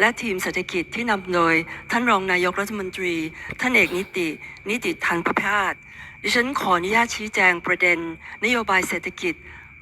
และทีมเศรษฐกิจที่นำโดย ท่านรองนายกรัฐมนตรี ท่านเอกนิติ นิติทันประพาสดิฉันขออนุญาตชี้แจงประเด็น นโยบายเศรษฐกิจ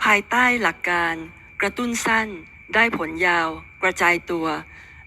ภายใต้หลักการ กระตุ้นสั้น ได้ผลยาว กระจายตัว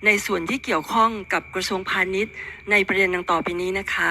ในส่วนที่เกี่ยวข้องกับกระทรวงพาณิชย์ ในประเด็นดังต่อไปนี้นะคะ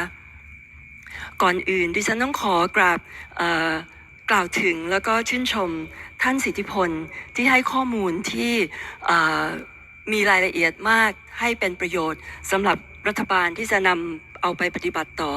ก่อนอื่นดิฉันต้องขอกราบกล่าวถึงแล้วก็ชื่นชมท่านสิทธิพลที่ให้ข้อมูลที่ มีรายละเอียดมากให้เป็นประโยชน์สำหรับรัฐบาลที่จะนำเอาไปปฏิบัติต่อ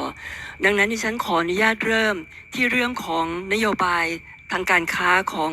ดังนั้นดิฉันขออนุญาตเริ่มที่เรื่องของนโยบายทางการค้าของ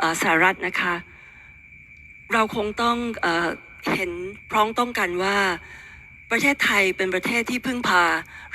อสหรัฐนะคะ เราคงต้องเอเห็นพร้องต้องกันว่าประเทศไทยเป็นประเทศที่พึ่งพา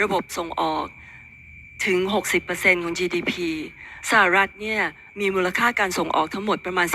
ระบบส่งออก ถึง 60%ของ GDP สหรัฐเนี่ยมีมูลค่าการส่งออกทั้งหมดประมาณ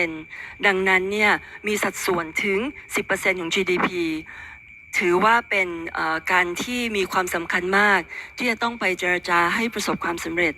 18%ดังนั้นเนี่ยมีสัดส่วนถึง 10%ของ GDP ถือว่าเป็นการที่มีความสำคัญมาก ที่จะต้องไปเจรจาให้ประสบความสำเร็จ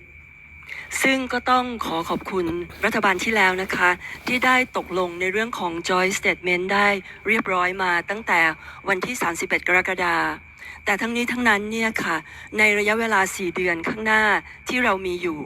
ซึ่งก็ต้องขอขอบคุณรัฐบาลที่แล้วนะคะ ที่ได้ตกลงในเรื่องของ Joint Statement ได้เรียบร้อยมาตั้งแต่วันที่ 31 กรกฎาคม แต่ทั้งนี้ทั้งนั้นเนี่ยค่ะในระยะเวลา 4 เดือนข้างหน้าที่เรามีอยู่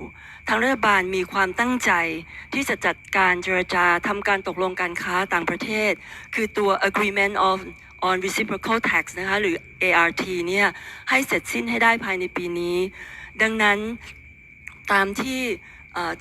ทางรัฐบาลมีความตั้งใจที่จะจัดการเจรจาทำการตกลงการค้าต่างประเทศ คือตัว Agreement of on Reciprocal Tax นะคะหรือ ART เนี่ยให้เสร็จสิ้นให้ได้ภายในปีนี้ ดังนั้นตามที่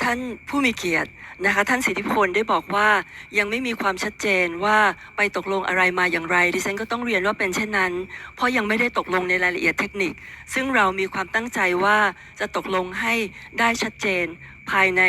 ท่านผู้มีเกียรตินะคะท่านสิทธิพลได้บอกว่ายังไม่มีความชัดเจนว่าไปตกลงอะไรมาอย่างไร ดิฉันก็ต้องเรียนว่าเป็นเช่นนั้น เพราะยังไม่ได้ตกลงในรายละเอียดเทคนิค ซึ่งเรามีความตั้งใจว่าจะตกลงให้ได้ชัดเจนภายใน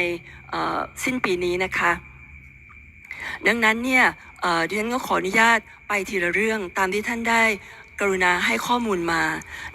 สิ้นปีนี้นะคะ ดังนั้นเนี่ยดิฉันก็ขออนุญาตไปทีละเรื่องตามที่ท่านได้กรุณาให้ข้อมูลมา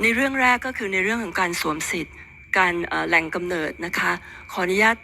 ในเรื่องแรกก็คือในเรื่องของการสวมสิทธิ์ การแหล่งกำเนิดนะคะ ขออนุญาต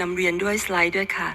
นำเรียนด้วยสไลด์ด้วยค่ะ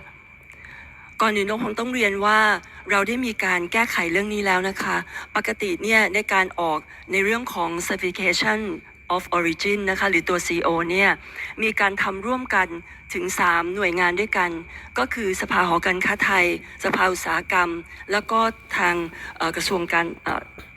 ก่อนอื่นเราคงต้องเรียนว่าเราได้มีการแก้ไขเรื่องนี้แล้วนะคะ ปกติเนี่ยในการออกในเรื่องของ certification of origin นะคะหรือตัว CO เนี่ยมีการทำร่วมกันถึง 3 หน่วยงานด้วยกัน ก็คือสภาหอการค้าไทย สภาอุตสาหกรรม แล้วก็ทางกระทรวงการ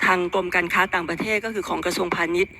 ทางกรมการค้าต่างประเทศก็คือของกระทรวงพาณิชย์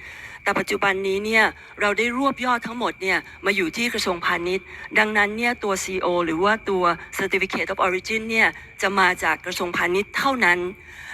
แต่ปัจจุบันนี้เนี่ยเราได้รวบยอดทั้งหมดเนี่ยมาอยู่ที่กระทรวงพาณิชย์ ดังนั้นเนี่ยตัว CO หรือว่าตัว Certificate of Origin เนี่ยจะมาจากกระทรวงพาณิชย์เท่านั้น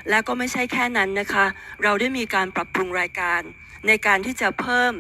และก็ไม่ใช่แค่นั้นนะคะ เราได้มีการปรับปรุงรายการในการที่จะเพิ่ม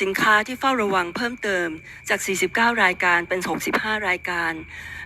สินค้าที่เฝ้าระวังเพิ่มเติมจาก 49 รายการเป็น 65 รายการ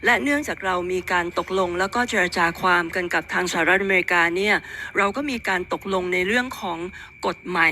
และเนื่องจากเรามีการตกลงแล้วก็เจรจาความกันกับทางสหรัฐอเมริกาเนี่ยเราก็มีการตกลงในเรื่องของกฎใหม่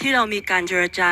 ที่เรามีการเจรจา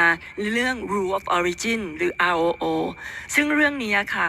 เรื่อง rule of origin หรือ ROO ซึ่งเรื่องนี้ค่ะ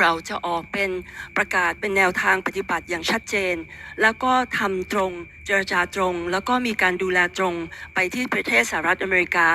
เราจะออกเป็นประกาศเป็นแนวทางปฏิบัติอย่างชัดเจน แล้วก็ทำตรงเจรจาตรง แล้วก็มีการดูแลตรงไปที่ประเทศสหรัฐอเมริกา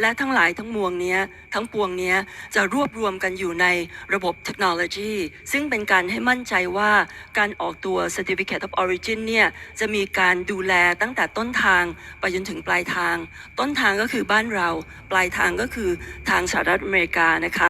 และทั้งหลายทั้งมวงเนี้ยทั้งปวงเนี้ยจะรวบรวมกันอยู่ในระบบเทคโนโลยี ซึ่งเป็นการให้มั่นใจว่าการออกตัว Certificate of Origin เนี่ยจะมีการดูแลตั้งแต่ต้นทางไปจนถึงปลายทาง ต้นทางก็คือบ้านเรา ปลายทางก็คือทางสหรัฐอเมริกานะคะ